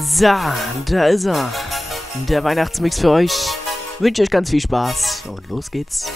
So, da ist er. Der Weihnachtsmix für euch. Wünsche euch ganz viel Spaß und los geht's.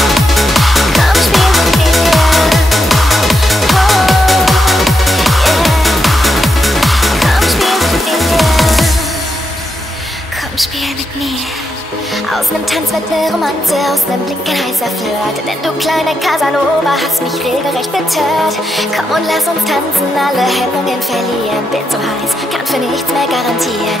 aus nem Blick ein heißer Flirt. Denn du kleine Casanova hast mich regelrecht betört. Komm und lass uns tanzen, alle Hemmungen verlieren. Bin so heiß, kann für nichts mehr garantieren.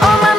Oh mein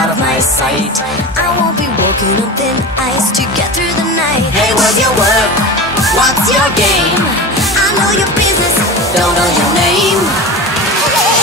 out of my sight I won't be walking on thin ice to get through the night Hey, what's your work? What's your game? I know your business, don't know your name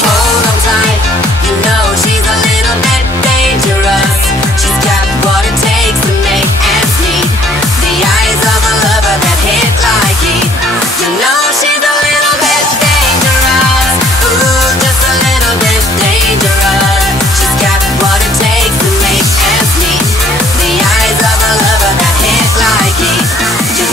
Hold on tight, you know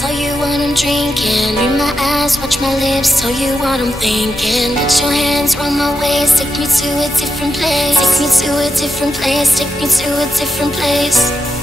tell you what I'm drinking. Read my eyes, watch my lips, tell you what I'm thinking. Put your hands around my waist, take me to a different place. Take me to a different place, take me to a different place.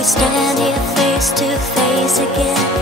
We stand here face to face again.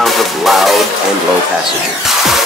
amount of loud and low passages.